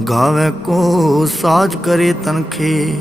ਗਾਵੇ ਕੋ ਸਾਜ ਕਰੇ ਤਨਖੇ,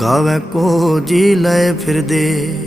ਗਾਵੇ ਕੋ ਜੀ ਲੈ ਫਿਰਦੇ,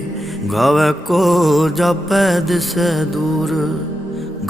ਗਾਵੇ ਕੋ ਜਾਪੈ ਦਿਸੈ ਦੂਰ,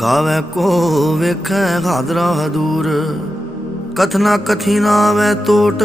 ਗਾਵੇ ਕੋ ਵੇਖੈ ਹਾਦਰਾ ਹਦੂਰ। ਕਥਨਾ ਕਥੀ ਨਾ ਆਵੈ ਟੋਟ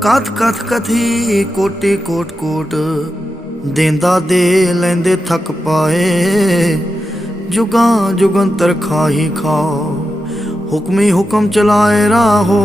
ਕਥ ਕਥ ਕਥੀ ਕੋਟੀ ਕੋਟ ਕੋਟ। ਦੇਂਦਾ ਦੇ ਲੈਂਦੇ ਥੱਕ ਪਾਏ, ਜੁਗਾਂ ਜੁਗੰਤਰ ਖਾਹੀ ਖਾਓ। ਹੁਕਮੀ ਹੁਕਮ ਚਲਾਏ ਰਾਹੋ।